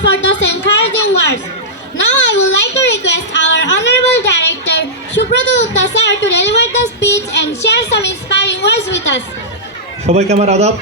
for those encouraging words. Now I would like to request our Honorable Director, Subrata Dutta sir, to deliver the speech and share some inspiring words with us. সবাইকে আমার আদাব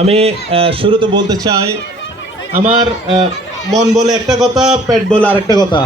আমি শুরুতে বলতে চাই আমার মন বলে একটা কথা পেট বলে আরেকটা কথা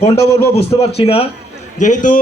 কোনটা বলব বুঝতে পারছি না যেহেতু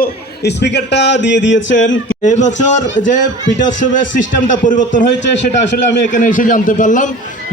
স্পিকারটা দিয়ে দিয়েছেন এই বছর যে পিঠাৎসবের সিস্টেমটা পরিবর্তন হয়েছে সেটা আসলে আমি এখানে এসে জানতে পারলাম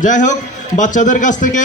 যাই হোক বাচ্চাদের কাছ থেকে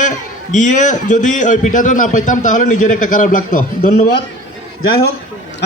গিয়ে যদি ওই পিঠাটা না পাইতাম, তাহলে নিজের একটা খারাপ লাগতো। ধন্যবাদ। যাই হোক,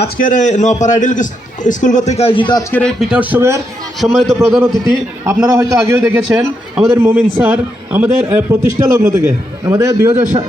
আজকের নোয়াপাড়া আইডিয়াল স্কুল কর্তৃক আয়োজিত আজকের এই পিঠা উৎসবের সম্মানিত প্রধান অতিথি, আপনারা হয়তো আগেও দেখেছেন আমাদের মুমিন স্যার, আমাদের প্রতিষ্ঠা লগ্ন থেকে। আমাদের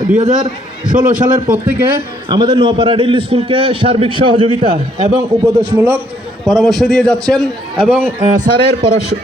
দুই হাজার ষোলো সালের পর থেকে আমাদের নোয়াপাড়া আইডিয়াল স্কুলকে সার্বিক সহযোগিতা এবং উপদেশমূলক পরামর্শ দিয়ে যাচ্ছেন এবং স্যারের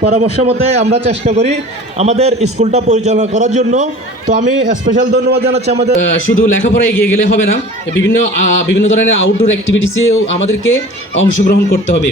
পরামর্শ মতে আমরা চেষ্টা করি আমাদের স্কুলটা পরিচালনা করার জন্য। তো আমি স্পেশাল ধন্যবাদ জানাচ্ছি আমাদের শুধু লেখাপড়ায় এগিয়ে গেলে হবে না, বিভিন্ন বিভিন্ন ধরনের আউটডোর অ্যাক্টিভিটিসেও আমাদেরকে অংশগ্রহণ করতে হবে।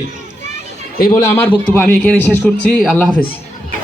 এই বলে আমার বক্তব্য আমি এখানে শেষ করছি। আল্লাহ হাফেজ।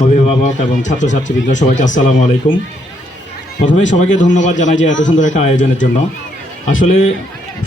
অভিভাবক এবং ছাত্রছাত্রীবৃন্দ, সবাইকে আসসালামু আলাইকুম। প্রথমে সবাইকে ধন্যবাদ জানাই যে এত সুন্দর একটা আয়োজনের জন্য। আসলে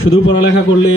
শুধু পড়ালেখা করলে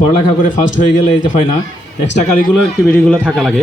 পড়ালেখা করে ফার্স্ট হয়ে গেলে যে হয় না এক্সট্রা কারিকুলার অ্যাক্টিভিটিগুলো থাকা লাগে।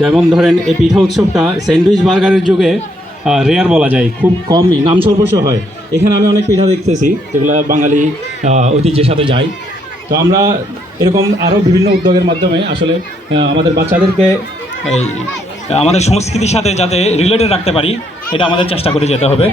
যেমন ধরেন, এই পিঠা উৎসবটা স্যান্ডউইচ বার্গারের যুগে রেয়ার বলা যায়, খুব কমই নাম সর্বস্ব হয়। এখানে আমি অনেক পিঠা দেখতেছি, যেগুলো বাঙালি ঐতিহ্যের সাথে যায়। তো আমরা এরকম আরও বিভিন্ন উদ্যোগের মাধ্যমে আসলে আমাদের বাচ্চাদেরকে এই, আমাদের সংস্কৃতির সাথে যাতে রিলেটেড রাখতে পারি, এটা আমাদের চেষ্টা করে যেতে হবে।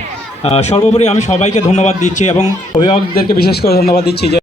সর্বোপরি আমি সবাইকে ধন্যবাদ দিচ্ছি এবং অভিভাবকদেরকে বিশেষ করে ধন্যবাদ দিচ্ছি যে